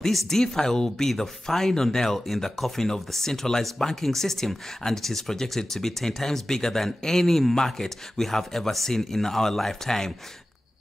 This DeFi will be the final nail in the coffin of the centralized banking system, and it is projected to be 10 times bigger than any market we have ever seen in our lifetime.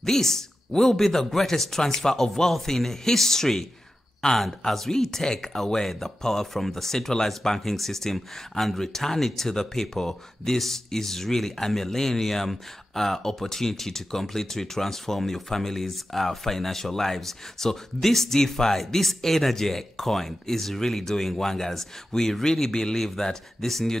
This will be the greatest transfer of wealth in history and as we take away the power from the centralized banking system and return it to the people, this is really a millennium uh, opportunity to completely transform your family's uh, financial lives. So this DeFi, this energy coin is really doing wonders. We really believe that this new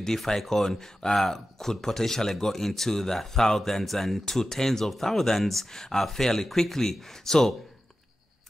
DeFi coin uh, could potentially go into the thousands and to tens of thousands uh, fairly quickly. So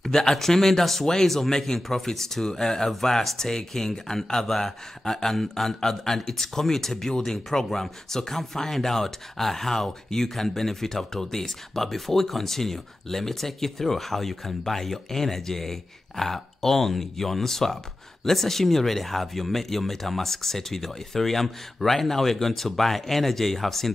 there are tremendous ways of making profits to uh, via staking and other uh, and, and and and its community building program. So come find out uh, how you can benefit out of this. But before we continue let me take you through how you can buy your energy uh, on Uniswap Let's assume you already have your your MetaMask set with your Ethereum. Right now, we're going to buy energy. You have seen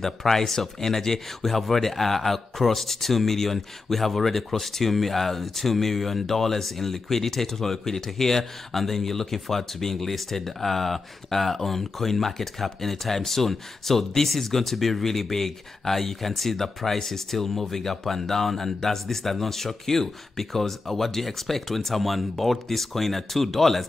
the price of energy. We have already uh, uh, crossed two million. We have already crossed two uh, two million dollars in liquidity, total liquidity here. And then you're looking forward to being listed uh, uh, on CoinMarketCap anytime soon. So this is going to be really big. Uh, you can see the price is still moving up and down. And does this does not shock you because what do you expect when someone bought this coin at two dollars?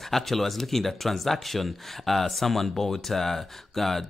actually I was looking at transaction. Uh, someone bought uh, uh,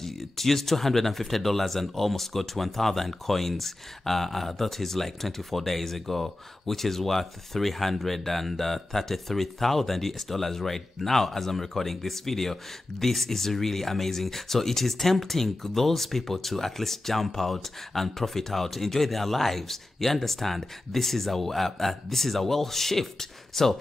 used two hundred and fifty dollars and almost got one thousand coins. Uh, uh, that is like twenty four days ago, which is worth three hundred and thirty three thousand US dollars right now as I'm recording this video. This is really amazing. So it is tempting those people to at least jump out and profit out, enjoy their lives. You understand? This is a this is a well shift. So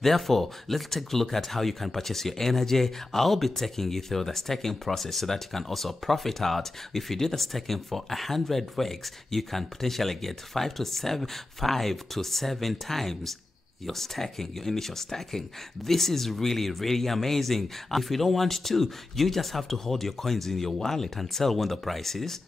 therefore, let's take a look at how you can purchase your energy. I'll be taking you through the staking process so that you can also profit out. If you do the staking for a hundred weeks, you can potentially get five to seven, five to seven times your stacking, your initial stacking. This is really, really amazing. If you don't want to, you just have to hold your coins in your wallet and sell when the price is,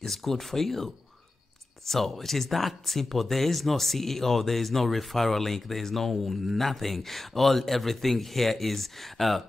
is good for you. So it is that simple. There is no CEO, there is no referral link, there is no nothing. All everything here is uh,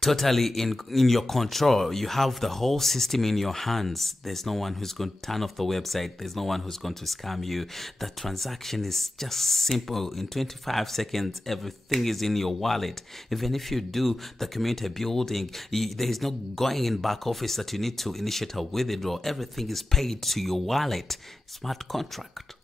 totally in in your control. You have the whole system in your hands. There's no one who's going to turn off the website. There's no one who's going to scam you. The transaction is just simple. In 25 seconds everything is in your wallet. Even if you do the community building you, there is no going in back office that you need to initiate a withdrawal. Everything is paid to your wallet. Smart contract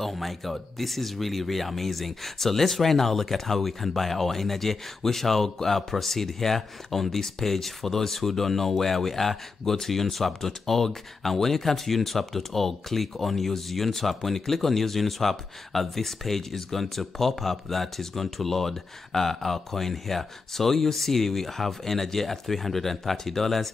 Oh my god, this is really, really amazing. So let's right now look at how we can buy our energy. We shall uh, proceed here on this page. For those who don't know where we are, go to uniswap.org. And when you come to uniswap.org, click on use Uniswap. When you click on use Uniswap, uh, this page is going to pop up that is going to load uh, our coin here. So you see we have energy at $330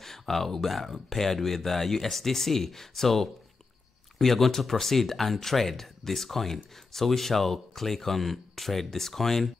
uh, paired with USDC. Uh, so we are going to proceed and trade this coin. So we shall click on trade this coin.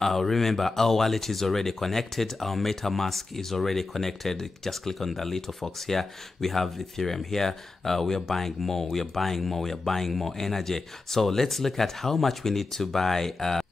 Uh, remember our wallet is already connected. Our metamask is already connected. Just click on the little fox here. We have ethereum here. Uh, we are buying more. We are buying more. We are buying more energy. So let's look at how much we need to buy uh,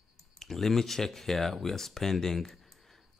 let me check here. We are spending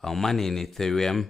our money in ethereum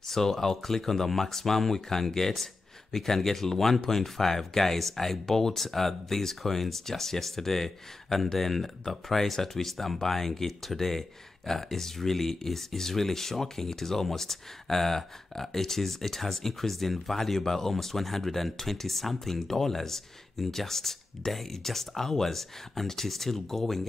so I'll click on the maximum we can get. We can get 1.5. Guys, I bought uh, these coins just yesterday and then the price at which I'm buying it today uh, is really is is really shocking. It is almost uh, uh, it is it has increased in value by almost 120 something dollars in just day just hours, and it is still going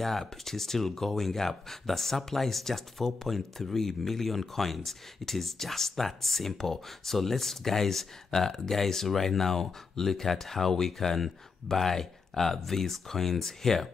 up. It is still going up. The supply is just 4.3 million coins. It is just that simple. So let's guys uh, guys right now look at how we can buy uh, these coins here.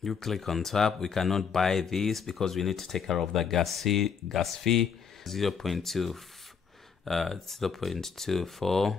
You click on top we cannot buy these because we need to take care of the gas fee gas fee. 0 0.2 uh 0 0.24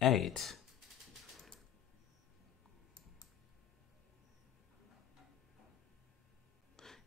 8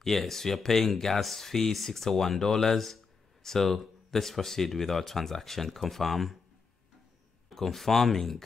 yes we are paying gas fee $61 so let's proceed with our transaction. Confirm. Confirming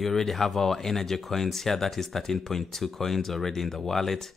you already have our energy coins here. That is 13.2 coins already in the wallet.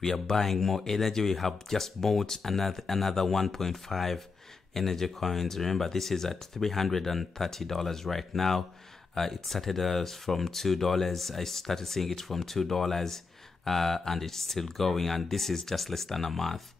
We are buying more energy. We have just bought another another 1.5 energy coins. Remember this is at 330 dollars right now. Uh, it started us from two dollars. I started seeing it from two dollars uh, and it's still going and this is just less than a month.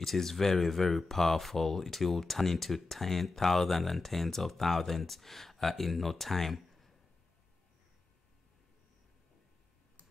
It is very very powerful. It will turn into ten thousands and tens of thousands uh, in no time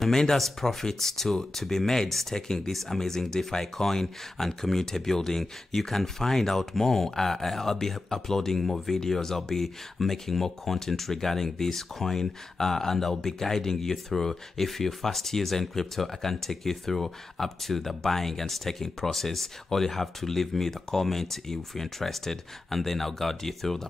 tremendous profits to, to be made staking this amazing DeFi coin and community building. You can find out more. Uh, uh, I'll be uploading more videos. I'll be making more content regarding this coin uh, and I'll be guiding you through. If you're first use in crypto, I can take you through up to the buying and staking process. All you have to leave me the comment if you're interested and then I'll guide you through the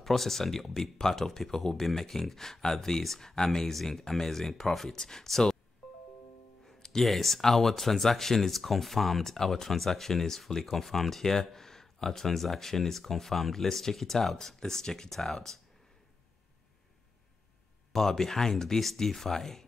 process and you'll be part of people who'll be making uh, these amazing, amazing profits. So Yes, our transaction is confirmed. Our transaction is fully confirmed here. Our transaction is confirmed. Let's check it out. Let's check it out. Power behind this DeFi.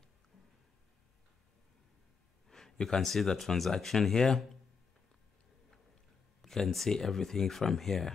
You can see the transaction here. You can see everything from here.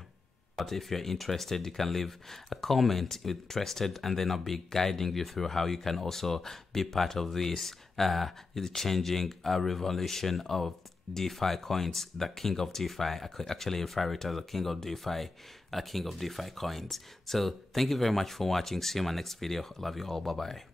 But if you're interested, you can leave a comment interested, and then I'll be guiding you through how you can also be part of this uh, changing uh, revolution of DeFi coins, the king of DeFi. I could actually refer it as the king of DeFi, a king of DeFi coins. So thank you very much for watching. See you in my next video. I love you all. Bye bye.